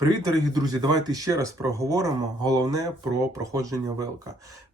Привіт, дорогі друзі! Давайте ще раз проговоримо головне про проходження ВЛК.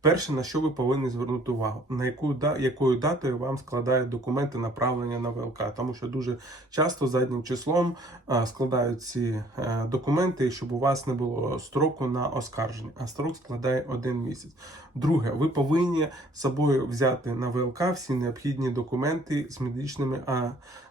Перше, на що ви повинні звернути увагу, на яку да, якою датою вам складають документи направлення на ВЛК, тому що дуже часто заднім числом складають ці е, документи, щоб у вас не було строку на оскарження, а строк складає один місяць. Друге, ви повинні з собою взяти на ВЛК всі необхідні документи з медичними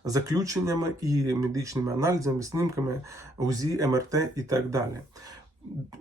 заключеннями і медичними аналізами, снимками УЗІ, МРТ і так далі.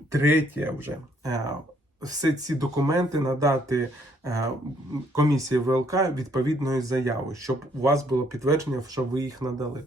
Третє вже. Е, Всі ці документи надати е, комісії ВЛК відповідної заяви, щоб у вас було підтвердження, що ви їх надали.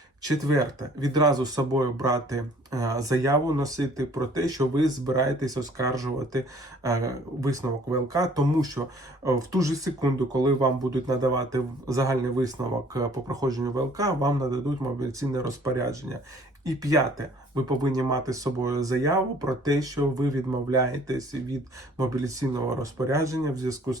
Четверте, відразу з собою брати е, заяву, носити про те, що ви збираєтесь оскаржувати е, висновок ВЛК, тому що е, в ту ж секунду, коли вам будуть надавати загальний висновок по проходженню ВЛК, вам нададуть мобілізаційне розпорядження. І п'яте, ви повинні мати з собою заяву про те, що ви відмовляєтесь від мобілізаційного розпорядження в зв'язку з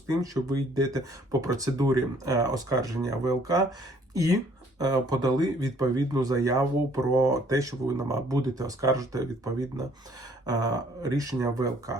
тим, що ви йдете по процедурі оскарження ВЛК. І подали відповідну заяву про те, що ви будете оскаржувати відповідно е, рішення ВЛК.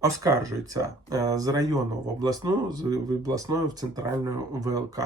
Оскаржується е, з району в обласну, з обласною в центральну ВЛК.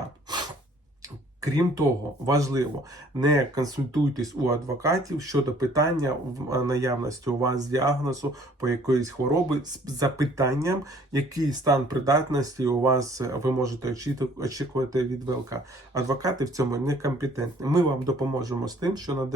Крім того, важливо, не консультуйтесь у адвокатів щодо питання наявності у вас діагнозу по якоїсь хвороби з запитанням, який стан придатності у вас е, ви можете очікувати від ВЛК. Адвокати в цьому некомпетентні. Ми вам допоможемо з тим, що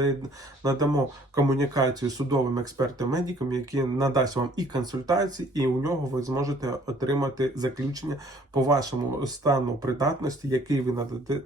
надамо комунікацію судовим експертом-медиком, який надасть вам і консультації, і у нього ви зможете отримати заключення по вашому стану придатності, який ви надате-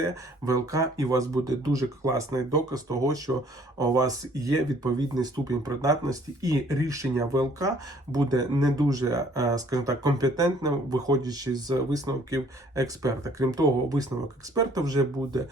надасте ВЛК, і у вас буде дуже класний доказ того, що у вас є відповідний ступінь придатності, і рішення ВЛК буде не дуже, е, скажімо так, компетентним, виходячи з висновків експерта. Крім того, висновок експерта вже буде е,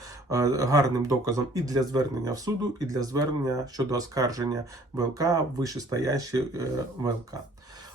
гарним доказом і для звернення в суду, і для звернення щодо оскарження ВЛК в вищестоящий е, ВЛК.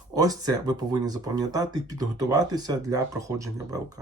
Ось це ви повинні запам'ятати і підготуватися для проходження ВЛК.